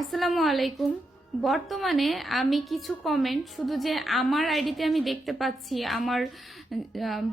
আসসালামু আলাইকুম। বর্তমানে আমি কিছু কমেন্ট শুধু যে আমার আইডিতে আমি দেখতে পাচ্ছি আমার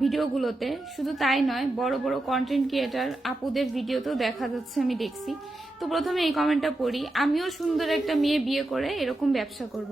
ভিডিওগুলোতে, শুধু তাই নয়, বড় বড় কন্টেন্ট ক্রিয়েটার আপুদের ভিডিওতেও দেখা যাচ্ছে, আমি দেখছি। তো প্রথমে এই কমেন্টটা পড়ি, আমিও সুন্দর একটা মেয়ে বিয়ে করে এরকম ব্যবসা করব।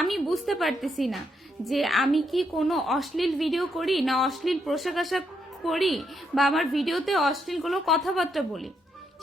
আমি বুঝতে পারতেছি না যে আমি কি কোনো অশ্লীল ভিডিও করি, না অশ্লীল পোশাক আশাক করি বা আমার ভিডিওতে অশ্লীল কোনো কথাবার্তা বলি।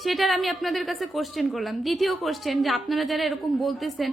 সেটার আমি আপনাদের কাছে কোশ্চেন করলাম। দ্বিতীয় কোশ্চেন যে আপনারা যারা এরকম বলতেছেন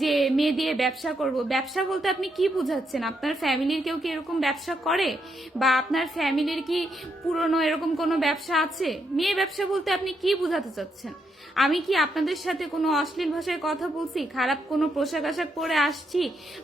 যে মেয়ে দিয়ে ব্যবসা করব, ব্যবসা বলতে আপনি কি বুঝাচ্ছেন? আপনার ফ্যামিলির কেউ কি এরকম ব্যবসা করে? বা আপনার ফ্যামিলির কি পুরনো এরকম কোনো ব্যবসা আছে? মেয়ে ব্যবসা বলতে আপনি কি বুঝাতে চাচ্ছেন? আমি কি আপনাদের সাথে কোনো অশ্লীল ভাষায় কথা বলছি? খারাপ কোনো পোশাক আশাক পরে আসছি?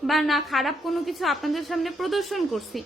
বা না, খারাপ কোনো কিছু আপনাদের সামনে প্রদর্শন করছি?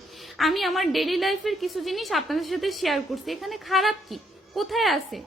আমি আমার ডেলি লাইফের কিছু জিনিস আপনাদের সাথে শেয়ার করছি। এখানে খারাপ কি? কোথায় আছে?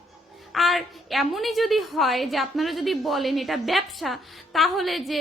আর এমনই যদি হয় যে আপনারা যদি বলেন এটা ব্যবসা, তাহলে যে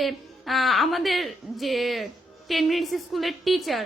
আমাদের যে টেন মিনিটস স্কুলের টিচার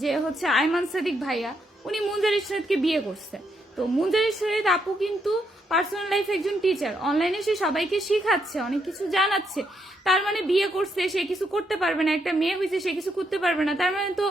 যে হচ্ছে আইমান সাদিক ভাইয়া, উনি মুনজারি শহীদকে বিয়ে করছে। তো মুনজারি শহীদ আপু কিন্তু পার্সোনাল লাইফ একজন টিচার অনলাইনে সে সবাইকে শিখাচ্ছে, অনেক কিছু জানাচ্ছে। তার মানে বিয়ে করছে, সে কিছু করতে পারবে না। একটা মেয়ে হয়েছে, সে কিছু করতে পারবে না। তার মানে তো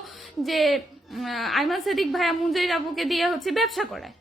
যে আইমান সাদিক ভাইয়া মুনজারি আপুকে দিয়ে হচ্ছে ব্যবসা করায়।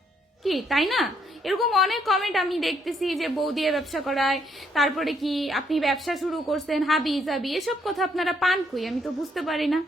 কি, তাই না? এরকম অনেক কমেন্ট আমি দেখতেছি যে বউ দিয়ে ব্যবসা করায়, তারপরে কি আপনি ব্যবসা শুরু করছেন, হাবি জাবি, এসব কথা আপনারা পান কই? আমি তো বুঝতে পারি না।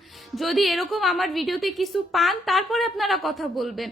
যদি এরকম আমার ভিডিওতে কিছু পান, তারপরে আপনারা কথা বলবেন।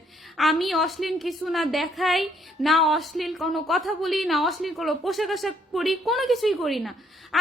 আমি অশ্লীল কিছু না দেখাই, না অশ্লীল কোনো কথা বলি, না অশ্লীল কোনো পোশাক আশাক করি কোনো কিছুই করি না।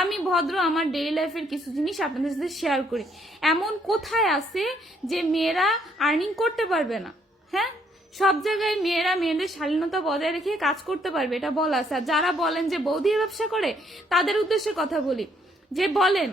আমি ভদ্র আমার ডেইলি লাইফের কিছু জিনিস আপনাদের সাথে শেয়ার করি। এমন কোথায় আছে যে মেয়েরা আর্নিং করতে পারবে না? হ্যাঁ? সব জায়গায় মেয়েরা মেয়েদের শালীনতা বজায় রেখে কাজ করতে পারবে, এটা বলা আছে। আর যারা বলেন যে বৌদি ব্যবসা করে, তাদের উদ্দেশ্যে কথা বলি। যে বলেন,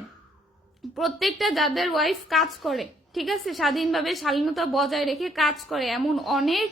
প্রত্যেকটা যাদের ওয়াইফ কাজ করে, ঠিক আছে, স্বাধীনভাবে শালীনতা বজায় রেখে কাজ করে, এমন অনেক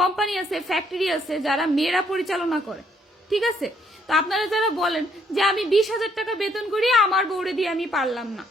কোম্পানি আছে ফ্যাক্টরি আছে, যারা মেয়েরা পরিচালনা করে, ঠিক আছে? তো আপনারা যারা বলেন যে আমি বিশ হাজার টাকা বেতন করি আমার বউরে দিয়ে আমি পারলাম না,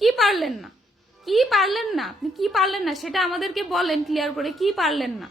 কি পারলেন না? কি পারলেন না? আপনি কি পারলেন না? সেটা আমাদেরকে বলেন ক্লিয়ার করে, কি পারলেন না?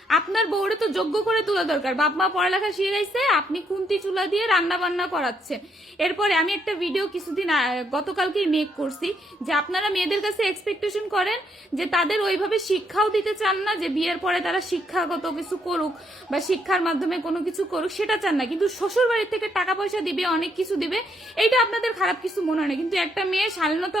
আপনার বউরে তো যোগ্য করে তোলা দরকার। বাপ মা পড়ালেখা শিখাইছে আপনি কুন্তি চুলা দিয়ে রান্না বান্না করাচ্ছেন। এরপরে আমি একটা ভিডিও কিছুদিন গতকালকেই মেক করছি, যে আপনারা মেয়েদের কাছে এক্সপেকটেশন করেন যে তাদের ওইভাবে শিক্ষাও দিতে চান না, যে বিয়ের পরে তারা শিক্ষাগত কিছু করুক বা শিক্ষার মাধ্যমে কোনো কিছু করুক, সেটা চান না। কিন্তু শ্বশুর বাড়ির থেকে টাকা পয়সা দিবে, অনেক কিছু দিবে, এইটা আপনাদের খারাপ কিছু মনে হয় না। কিন্তু একটা মেয়ে শালীনতা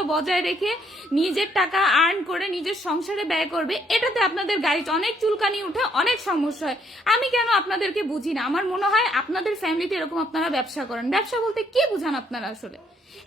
বজায় রেখে নিজের টাকা আর্ন করে নিজের সংসারে ব্যয় করবে, এটাতে আপনাদের গাড়ি অনেক চুলকানি উঠে অনেক সমস্যা হয়। আমি কেন আপনাদেরকে বুঝি না? আমার মনে হয় আপনাদের ফ্যামিলিতে এরকম আপনারা ব্যবসা করেন। ব্যবসা বলতে কি বুঝান আপনারা আসলে?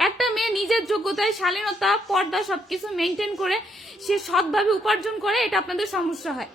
একটা মেয়ে নিজের যোগ্যতায়, শালীনতা, পর্দা সবকিছু মেনটেন করে সে সৎভাবে উপার্জন করে, এটা আপনাদের সমস্যা হয়।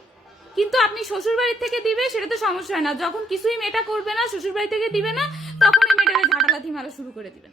কিন্তু আপনি শ্বশুর বাড়ি থেকে দিবে, সেটা তো সমস্যা হয় না। যখন কিছুই মেয়েটা করবে না শ্বশুর বাড়ি থেকে দিবে না, তখন তখনই মেয়েটাকে ঝাঁটালাথি মারা শুরু করে দিবেন।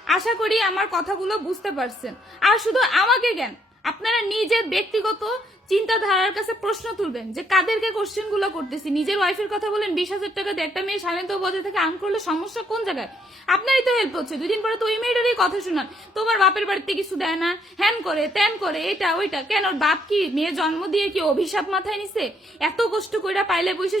আশা করি আমার কথাগুলো বুঝতে পারছেন। আর শুধু আমাকে জ্ঞান আপনারা নিজের ব্যক্তিগত চিন্তাধারার কাছে প্রশ্ন তুলবেন যে কাদেরকে কোশ্চেনগুলো করতেছি? নিজের ওয়াইফের কথা বলেন, বিশ হাজার টাকা দিয়ে একটা মেয়ে সালেন তো বজায় থেকে আর্ন করলে সমস্যা কোন জায়গায়? আপনারই তো হেল্প হচ্ছে। দুদিন পরে তো ওই মেয়েটারই কথা শোনান। তোমার বাপের বাড়িতে কিছু দেয় না। হ্যান করে, ত্যান করে, এটা, ওইটা। কেন বাপ কি মেয়ে জন্ম দিয়ে কি অভিশাপ মাথায় নিছে? এত কষ্ট কইরা পাইলে বসে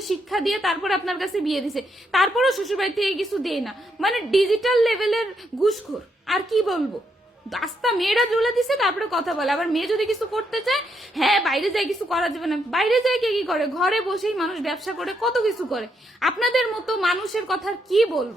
শিক্ষা দিয়ে তারপর আপনার কাছে বিয়ে দিছে। তারপরও শ্বশুর বাড়ি থেকে কিছু দেয় না। মানে ডিজিটাল লেভেলের ঘুষখোর। আর কি বলব? রাস্তা মেয়েরা জুলে দিছে, তারপরে কথা বলে। আবার মেয়ে যদি কিছু করতে চায় হ্যাঁ বাইরে যায় কিছু করা যাবে না। বাইরে যায় কে কি করে? ঘরে বসেই মানুষ ব্যবসা করে, কত কিছু করে। আপনাদের মতো মানুষের কথা কি বলব?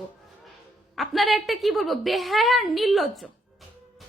আপনারা একটা কি বলব? বেহায় আর নির্লজ্জ।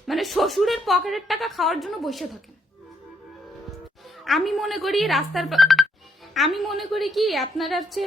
মানে শ্বশুরের পকেটের টাকা খাওয়ার জন্য বসে থাকেন। আমি মনে করি রাস্তার আমি মনে করি কি, আপনারা হচ্ছে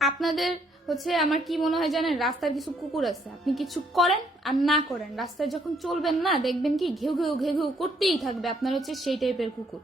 আপনাদের হচ্ছে আমার কি মনে হয় জানেন, রাস্তার কিছু কুকুর আছে, আপনি কিছু করেন আর না করেন, রাস্তায় যখন চলবেন না, দেখবেন কি ঘেউ ঘেউ ঘেউ ঘেউ করতেই থাকবে, আপনার হচ্ছে সেই টাইপের কুকুর।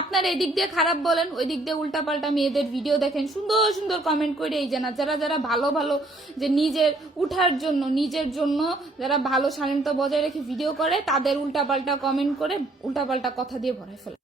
আপনার এদিক দিয়ে খারাপ বলেন ওই দিক দিয়ে উল্টাপাল্টা মেয়েদের ভিডিও দেখেন, সুন্দর সুন্দর কমেন্ট করে এই যে না, যারা যারা ভালো ভালো যে নিজের উঠার জন্য, নিজের জন্য যারা ভালো শালীনতা বজায় রেখে ভিডিও করে, তাদের উল্টাপাল্টা কমেন্ট করে উল্টাপাল্টা কথা দিয়ে ভরায় ফেলে।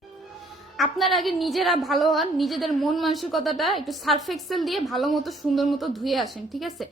আপনার আগে নিজেরা ভালো হন, নিজেদের মন মানসিকতাটা একটু সার্ফ এক্সেল দিয়ে ভালো মতো, সুন্দর মতো ধুয়ে আসেন, ঠিক আছে?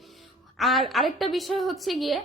আর আরেকটা বিষয় হচ্ছে গিয়ে,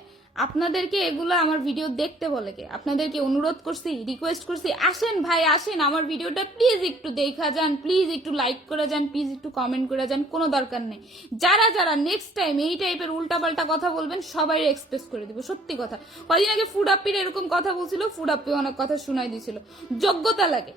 আপনাদেরকে এগুলো আমার ভিডিও দেখতে বলে কে? আপনাদেরকে অনুরোধ করছি রিকোয়েস্ট করছি, আসেন ভাই, আসেন, আমার ভিডিওটা প্লিজ একটু দেখা যান প্লিজ একটু লাইক করে যান প্লিজ একটু কমেন্ট করে যান, কোনো দরকার নেই। যারা যারা নেক্সট টাইম এই টাইপের উল্টাপাল্টা কথা বলবেন, সবাই এক্সপ্রেস করে দেবো, সত্যি কথা। কদিন আগে ফুড আপ্পির এরকম কথা বলছিল ফুড আপ্পি অনেক কথা শোনাই দিছিল। যোগ্যতা লাগে।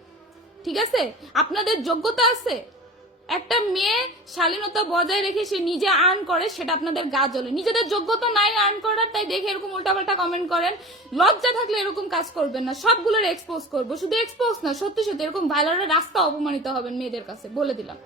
ঠিক আছে? আপনাদের যোগ্যতা আছে। একটা মেয়ে শালীনতা বজায় রেখে সে নিজে আর্ন করে, সেটা আপনাদের গা জ্বলে। নিজেদের যোগ্যতা নাই আর্ন করার, তাই দেখে এরকম উল্টাপাল্টা কমেন্ট করেন। লজ্জা থাকলে এরকম কাজ করবেন না। সবগুলোর এক্সপোজ করব। শুধু এক্সপোজ না, সত্যি সত্যি এরকম ভাইলারের রাস্তা অপমানিত হবেন মেয়েদের কাছে, বলে দিলাম।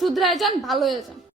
শুধরায় যান, ভালো হয়ে যান।